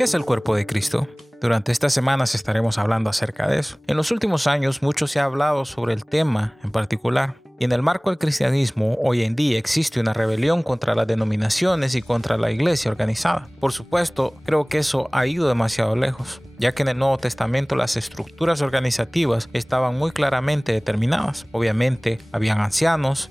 ¿Qué es el cuerpo de Cristo? Durante estas semanas estaremos hablando acerca de eso. En los últimos años mucho se ha hablado sobre el tema en particular. Y en el marco del cristianismo, hoy en día existe una rebelión contra las denominaciones y contra la iglesia organizada. Por supuesto, creo que eso ha ido demasiado lejos ya que en el Nuevo Testamento las estructuras organizativas estaban muy claramente determinadas. Obviamente, habían ancianos,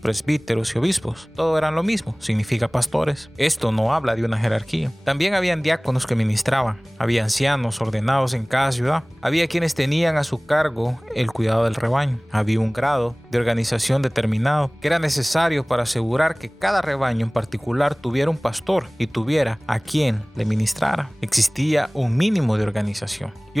presbíteros y obispos. Todo eran lo mismo, significa pastores. Esto no habla de una jerarquía. También habían diáconos que ministraban, había ancianos ordenados en cada ciudad, había quienes tenían a su cargo el cuidado del rebaño, había un grado de organización determinado que era necesario para asegurar que cada rebaño en particular tuviera un pastor y tuviera a quien le ministrara. Existía un mínimo de organización y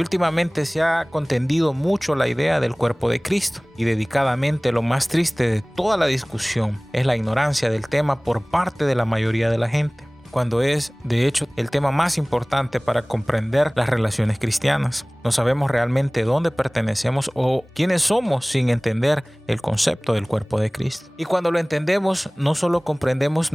últimamente se ha contendido mucho la idea del cuerpo de Cristo. Y dedicadamente lo más triste de toda la discusión es la ignorancia del tema por parte de la mayoría de la gente cuando es, de hecho, el tema más importante para comprender las relaciones cristianas. No sabemos realmente dónde pertenecemos o quiénes somos sin entender el concepto del cuerpo de Cristo. Y cuando lo entendemos, no solo comprendemos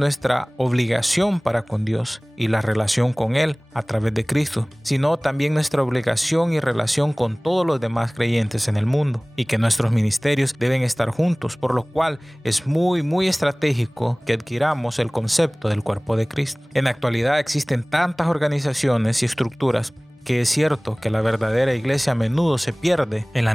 nuestra obligación para con Dios y la relación con Él a través de Cristo, sino también nuestra obligación y relación con todos los demás creyentes en el mundo y que nuestros ministerios deben estar juntos, por lo cual es muy, muy estratégico que adquiramos el concepto del cuerpo de Cristo. En la actualidad existen tantas organizaciones y estructuras que es cierto que la verdadera iglesia a menudo se pierde en la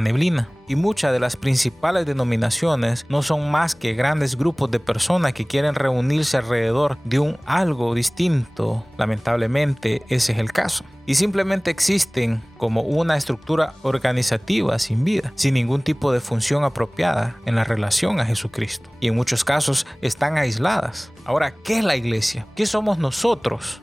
neblina y muchas de las principales denominaciones no son más que grandes grupos de personas que quieren reunirse alrededor de un algo distinto. Lamentablemente ese es el caso y simplemente existen como una estructura organizativa sin vida, sin ningún tipo de función apropiada en la relación a Jesucristo. Y en muchos casos están aisladas. Ahora, ¿qué es la iglesia? ¿Qué somos nosotros?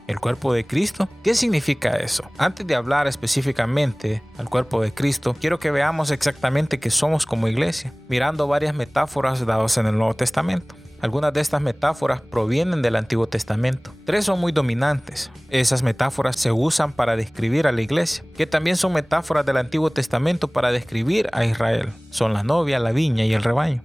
¿El cuerpo de Cristo? ¿Qué significa eso? Antes de hablar específicamente al cuerpo de Cristo, quiero que veamos exactamente qué somos como iglesia, mirando varias metáforas dadas en el Nuevo Testamento. Algunas de estas metáforas provienen del Antiguo Testamento. Tres son muy dominantes. Esas metáforas se usan para describir a la iglesia, que también son metáforas del Antiguo Testamento para describir a Israel. Son la novia, la viña y el rebaño.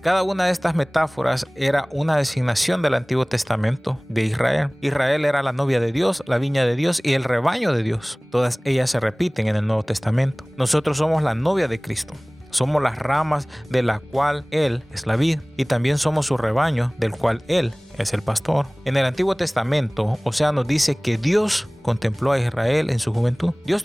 Cada una de estas metáforas era una designación del Antiguo Testamento de Israel. Israel era la novia de Dios, la viña de Dios y el rebaño de Dios. Todas ellas se repiten en el Nuevo Testamento. Nosotros somos la novia de Cristo. Somos las ramas de la cual Él es la vid y también somos su rebaño del cual Él es el pastor. En el Antiguo Testamento, o nos dice que Dios contempló a Israel en su juventud. Dios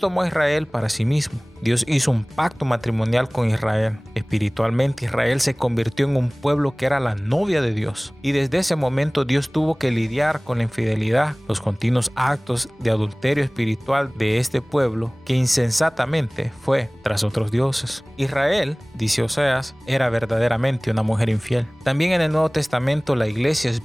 tomó a Israel para sí mismo. Dios hizo un pacto matrimonial con Israel. Espiritualmente Israel se convirtió en un pueblo que era la novia de Dios. Y desde ese momento Dios tuvo que lidiar con la infidelidad, los continuos actos de adulterio espiritual de este pueblo que insensatamente fue tras otros dioses. Israel, dice Oseas, era verdaderamente una mujer infiel. También en el Nuevo Testamento la iglesia es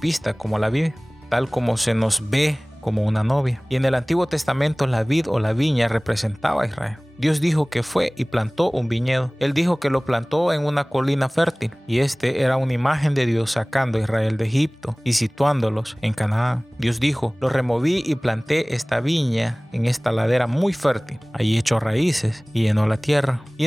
vista como la vida, tal como se nos ve como una novia. Y en el Antiguo Testamento la vid o la viña representaba a Israel. Dios dijo que fue y plantó un viñedo. Él dijo que lo plantó en una colina fértil y este era una imagen de Dios sacando a Israel de Egipto y situándolos en Canaán. Dios dijo, lo removí y planté esta viña en esta ladera muy fértil. Allí echó raíces y llenó la tierra. Y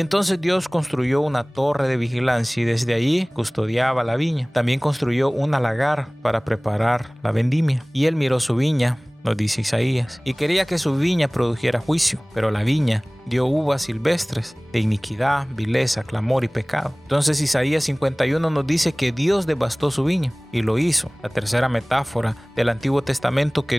entonces Dios construyó una torre de vigilancia y desde allí custodiaba la viña. También construyó un lagar para preparar la vendimia. Y él miró su viña nos dice Isaías, y quería que su viña produjera juicio, pero la viña dio uvas silvestres de iniquidad, vileza, clamor y pecado. Entonces Isaías 51 nos dice que Dios devastó su viña y lo hizo. La tercera metáfora del Antiguo Testamento que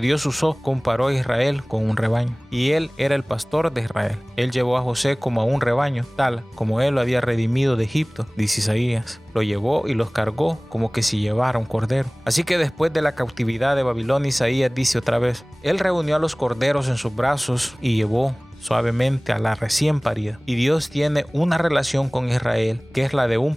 Dios usó comparó a Israel con un rebaño. Y él era el pastor de Israel. Él llevó a José como a un rebaño, tal como él lo había redimido de Egipto, dice Isaías. Lo llevó y los cargó como que si llevara un cordero. Así que después de la cautividad de Babilonia, Isaías dice otra vez, él reunió a los corderos en sus brazos y llevó suavemente a la recién parida. Y Dios tiene una relación con Israel que es la de un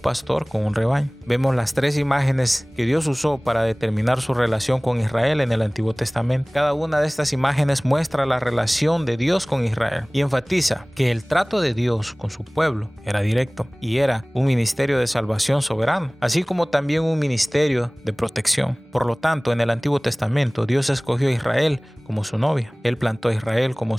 pastor con un rebaño. Vemos las tres imágenes que Dios usó para determinar su relación con Israel en el Antiguo Testamento. Cada una de estas imágenes muestra la relación de Dios con Israel y enfatiza que el trato de Dios con su pueblo era directo y era un ministerio de salvación soberano, así como también un ministerio de protección. Por lo tanto, en el Antiguo Testamento Dios escogió a Israel como su novia. Él plantó a Israel como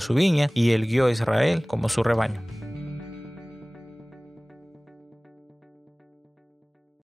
su viña y él guió a Israel como su rebaño.